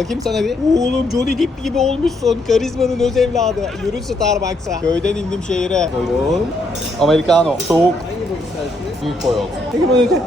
Bakayım sana bir. Oğlum Johnny Depp gibi olmuşsun. Karizmanın öz evladı. Yürü Starbucks'a. Köyden indim şehire. Buyurun. Americano. Soğuk. Büyük boy olsun. Peki ben öde.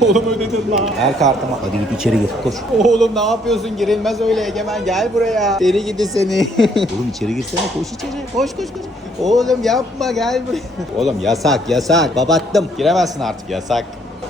Oğlum ödedin lan. Ver kartımı. Hadi git içeri gir. Koş. Oğlum ne yapıyorsun? Girilmez öyle Egemen. Gel buraya. Seni gidi seni. Oğlum içeri girsene koş içeri. koş koş koş. Oğlum yapma gel buraya. Oğlum yasak yasak. Babattım. Giremezsin artık yasak.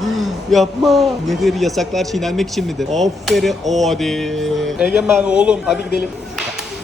Yapma. Nedir yasaklar çiğnenmek için midir? Aferin. Hadi. Egemen oğlum hadi gidelim.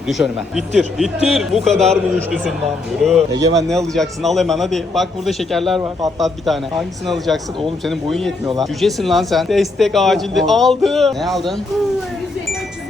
Düş önüme. İttir, ittir. Bu kadar mı güçlüsün lan? Yürü. Egemen ne alacaksın? Al hemen hadi. Bak burada şekerler var. Patlat bir tane. Hangisini alacaksın? Oğlum senin boyun yetmiyor lan. Cücesin lan sen. Destek acilde. Aldı. Ne aldın?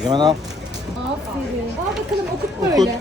Egemen al. Aferin. Al bakalım okut böyle.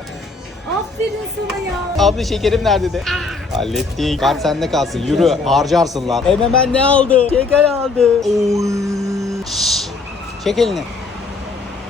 Aferin sana ya. Abla şekerim nerede de? Hallettik. Kart sende kalsın. Yürü. Harcarsın lan. Egemen ne aldı? Şeker aldı. Oy. Şşş. Çek elini.